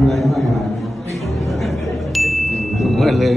อะไรไม่หายเหมือนเลย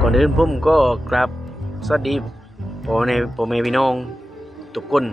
ก่อนอื่นผมก็กราบสวัสดีพ่อในพ่อแม่พี่น้องทุกคน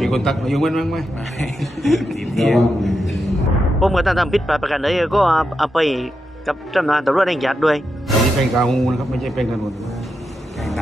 มีคนตักอายุมันมั้งไหมทีเดีระยววังผมก็ตั้งทำผิดพลาดประการใดก็เอาเอาไปกับเจ้าหน้าที่ตำรวจแห่งชาติด้วยอันนี้เป็นกาหูนะครับไม่ใช่เป็นกระนวลแกงด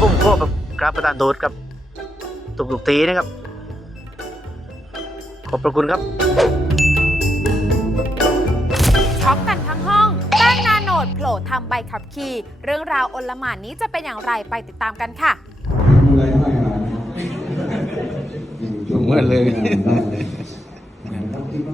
ผมขอแบบกราบประทานโทษกับ ตุกตุกๆทีนะครับ ขอบพระคุณครับช็อกกันทั้งห้องแป้งนาโนดโผล่ทำใบขับขี่ เรื่องราวอลหม่านนี้จะเป็นอย่างไรไปติดตามกันค่ะอะไรไม่หายำเหมือนเลย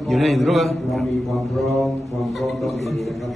อยู่ในรั้วเรามีความพร้อมความพร้อมต้องมีนะครับ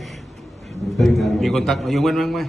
เป็นงานมีคนตักอายุมันมั้งไหม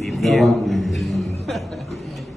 ทีเดีระยววัง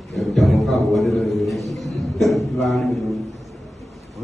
เดี๋ยวจะเอาเข้าหัวได้เลยลายผม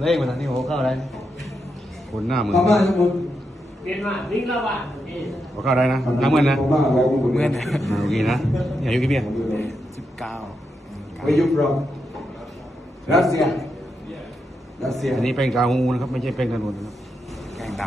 เล่นมาทางนี้หัวเข้าได้คนหน้าเหมือนเข้าบ้านทั้งหมดหัวเข้าได้นะหน้าเหมือนนะเข้าบ้านเราเหมือนอ่าโอเคนะอย่าอายุกี่ปีอะสิบเก้าไปยุบเรารัสเซียรัสเซียอันนี้เป็นกาหูนะครับไม่ใช่เป็นกระนวลนะครับแกงด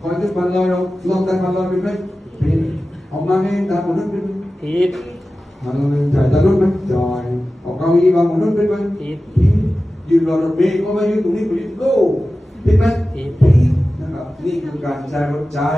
คอยที่พันลอยเราลองกันพันลอยเป็นไหมเป็นออกมาให้ตามมนุษย์เป็นไหมทีดมันจ่ายตามรถไหมจ่ายออกเก้าอี้วางบนรถเป็นไหมทีด ยืนรอรถเมล์ก็ไม่ยืนตรงนี้ไปยืนโก้ผิดไหมผิดผิดนะครับนี่คือการใช้รถใช้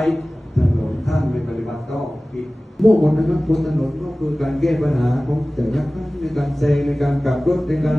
ถนนท่านไม่ปฏิบัติก็ผิดโม่หมดนะครับบนถนนก็คือการแก้ปัญหาของแต่ละครั้งในการแซงในการกลับรถในการ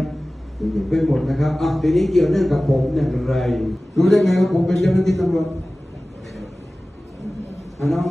เป็นหมดนะครับอะทีนี้เกี่ยวเนื่องกับผมอย่างไรรู้ได้ไงว่าผมเป็นเจ้าหน้าที่ตำรวจอะน้อง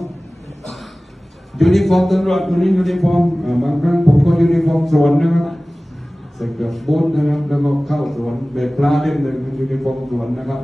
ยูนิฟอร์มตำรวจวันนี้ยูนิฟอร์มอ่าบางครั้งผมก็ยูนิฟอร์มสวนนะครับ ใส่เกือบบูทนะครับ แล้วก็เข้าสวนแบบปลาเล่มหนึ่งเป็นยูนิฟอร์มสวนนะครับ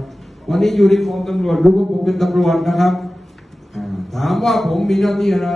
วันนี้ยูนิฟอร์มตำรวจรู้ว่าผมเป็นตำรวจนะครับอ่าถามว่าผมมีหน้าที่อะไร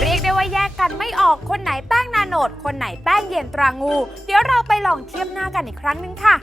เรียกได้ว่าแยกกันไม่ออกคนไหนแป้งนาโนด คนไหนแป้งเย็นตรางู เดี๋ยวเราไปลองเทียบหน้ากันอีกครั้งหนึงค่ะ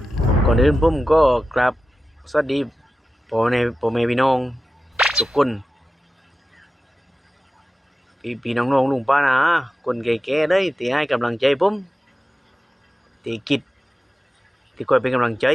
ก่อนอื่นผมก็กราบสวัสดีพ่อในพ่อแม่พี่น้องทุกคน พี่พี่น้องๆลุงป้านาคนแก่ๆได้ที่ให้กำลังใจผมที่คิดที่คอยเป็นกำลังใจ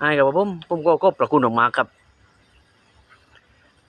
ให้กับผมผมก็ขอบพระคุณออกมาครับ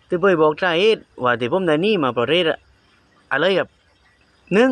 ที่เพื่อบอกสาเหตุว่าที่ผมได้นี่มาประเทศอะไรครับหนึ่ง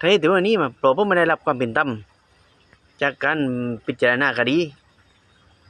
สาเหตุที่ว่าหนี่มาเพราะผมไม่ได้รับความเป็นธรรมจากการพิจารณาคดี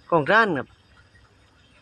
ของศาลครับ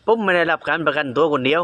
ผมไม่ได้รับการประกันตัวคนเดียว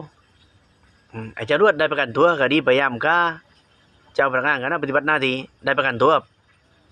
ไอ้จรวดได้ประกันตัวคดีพยายามฆ่าเจ้าพนักงานคณะปฏิบัติหน้าที่ได้ประกันตัว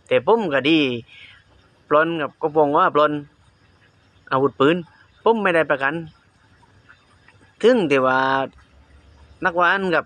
แต่ผมคดีปล้นกับก็ปองว่าปล้นอาวุธปืนผมไม่ได้ประกัน ถึงแต่ว่านักวานกับ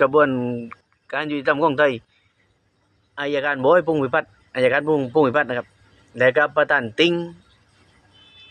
กระบวนการยุติธรรมของไทยอายการบอยพงษ์วิพัฒน์อายการพงษ์พงษ์วิพัฒน์นะครับและก็ประธานติง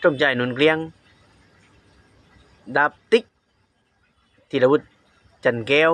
จมใจหนุนเกลียงดาบติ๊ก ธีรวุฒิจันแก้ว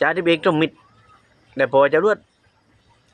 จ่าธิเบกจมมิตรและพอจะรวด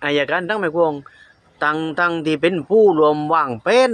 อายการทั้งไม่กวงตั้งทั้งที่เป็นผู้รวมวางเป็น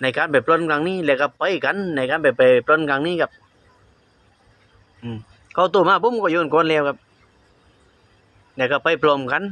ในการไปปล้นครั้งนี้และก็ไปกัน ในการไปไปปล้นครั้งนี้ครับอืมเขาตัวมาผมก็โยนก่อนแล้วครับแล้วก็ไปปลอมกัน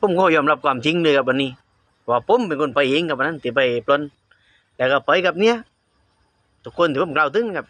ผมก็ยอมรับความจริงเลยครับวันนี้ ว่าผมเป็นคนไปเองกับวันนั้นที่ไปปล้นแล้วก็ไปกับเนี้ยทุกคนที่ผมกล่าวถึงครับ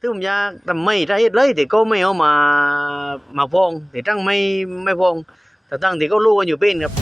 ที่ผมอยากทำไม่ได้เลยแต่ก็ไม่เอามามาฟองแต่ตั้งไม่ไม่ฟอง แต่ตั้งที่เขารู้กันอยู่เป็นครับ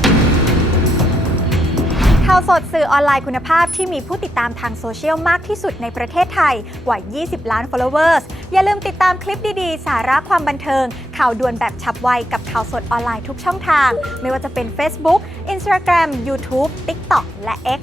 ข่าวสดสื่อออนไลน์คุณภาพที่มีผู้ติดตามทางโซเชียลมากที่สุดในประเทศไทยกว่า 20 ล้าน followers อย่าลืมติดตามคลิปดีๆ สาระความบันเทิง ข่าวด่วนแบบฉับไวกับข่าวสดออนไลน์ทุกช่องทาง ไม่ว่าจะเป็น Facebook Instagram YouTube TikTok และ X